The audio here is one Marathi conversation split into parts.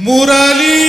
मुरली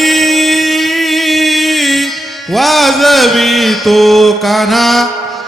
वाजवी तो काना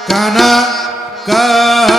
काना काना.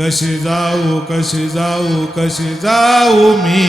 कशी जाऊ कशी जाऊ कशी जाऊ मी?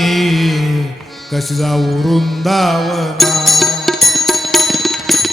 कशी जाऊ वृंदावना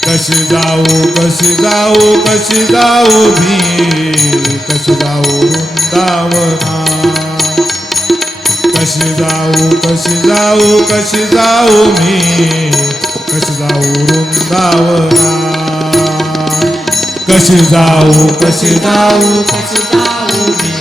कशी जाऊ कशी जाऊ कशी जाऊ मी? कशी जाऊ वृंदावना कशी जाऊ कशी जाऊ कशी जाऊ मी. कशी जाऊ वृंदावना कशी जाऊ कशी जाऊ कशी जाऊ मी.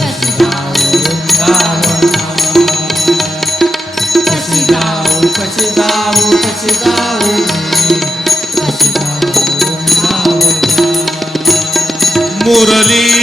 कशी जाऊ वृंदावना कशी जाऊ कशी जाऊ कशी जाऊ मुरली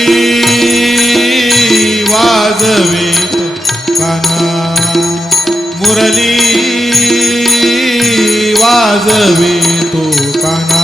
वाजवे तो काना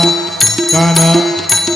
काना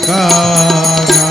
काना.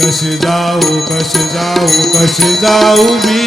कशी जाऊ कसे जाऊ कशी जाऊ मी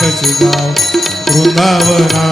कशी जाऊ वृंदावना.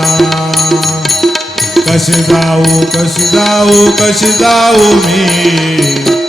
कसे जाऊ कशी जाऊ कशी जाऊ मी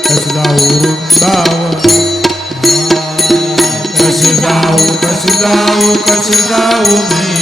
कशी जाऊ वृंदावन. कशी जाऊ कशी जाऊ कशी जाऊ मी.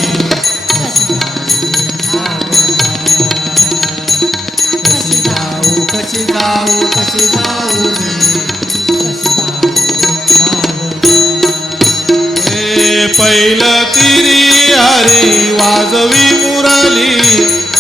ए तिरी हरी वाजवी मुरली.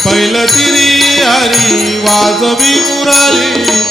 पहिलं तिरी हरी वाजवी मुरली.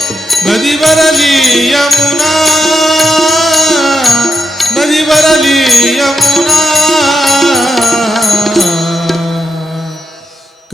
नदी भरली यमुना. नदी भरली यमुना.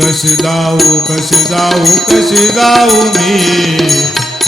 कशी जाऊ कशी जाऊ कशी जाऊ मी?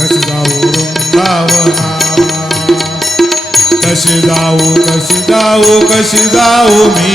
कशी जाऊ वृंदावना कशी जाऊ कशी जाऊ कशी जाऊ मी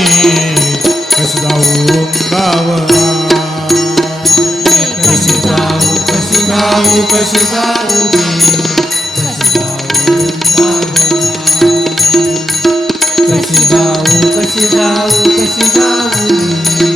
कशी जाऊ वृंदावना कशी जाऊ कशी जाऊ कशी जाऊ मी कशी जाऊ वृंदावना कशी जाऊ कशी जाऊ कशी जाऊ मी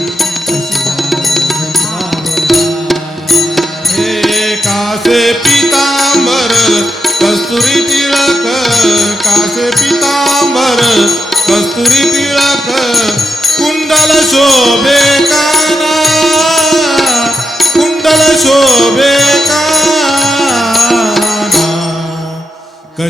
कशी जाऊ वृंदावना हे कासे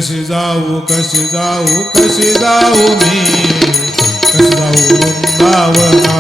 कशी जाऊ कशी जाऊ कशी जाऊ मी? कशी जाऊ वृंदावना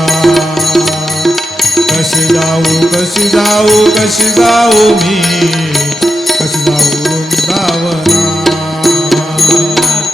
कशी जाऊ कशी जाऊ कशी जाऊ मी? कशी जाऊ वृंदावना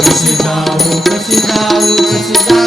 कशी जाऊ कशी जाऊ कशी जाऊ?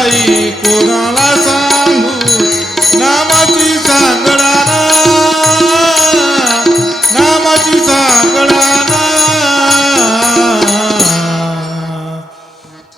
बाई कोणाला सांगू? नामाची सांगडाना नामाची सांगडाना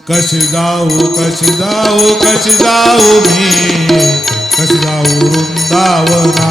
कशी जाऊ कशी जाऊ कशी जाऊ मी? कशी जाऊ वृंदावना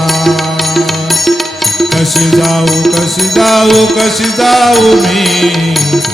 कशी जाऊ कशी जाऊ कशी जाऊ मी?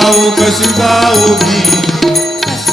जाऊ कशी जाऊ मी?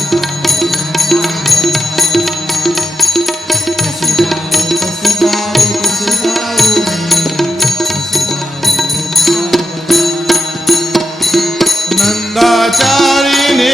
नंदाचारीने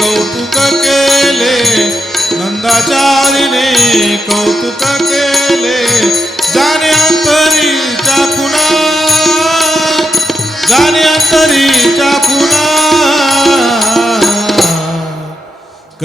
कौतुक केले नंदाचारीने कौतुक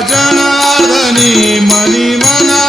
जनार्दनी मनी मना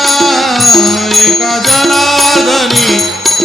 एका जनार्दनी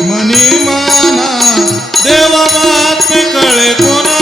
मनी मना. देवा महात्मे कळे कोणा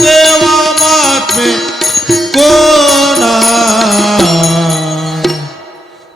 देवा महात्मे कोणा.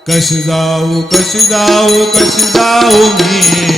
कश जाऊ कश जाऊ कश जाऊ मी?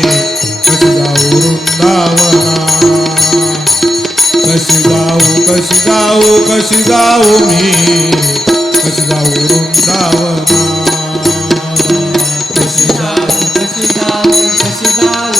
कशी जाऊ मी कशी जाऊ वृंदावना कशी जाऊ कशी जाऊ कशी जाऊ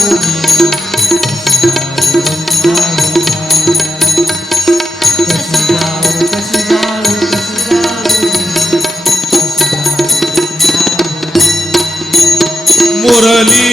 मुरली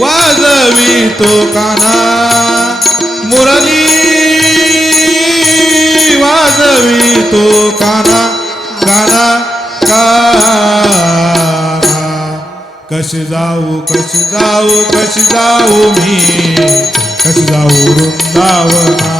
वाजवी तो काना. वाजवी तो काना काना काना. कसे जाऊ कशी जाऊ कशी जाऊ मी? कशी जाऊ वृंदावना?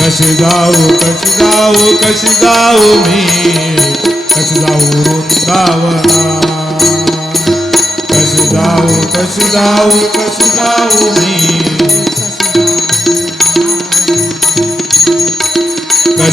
कसे जाऊ कशी जाऊ कशी जाऊ मी? कशी जाऊ वृंदावना? कसे जाऊ कशी जाऊ कशी जाऊ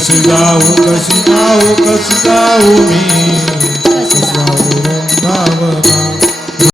मी कशी जाऊ कशी जाऊ कशी जाऊ मी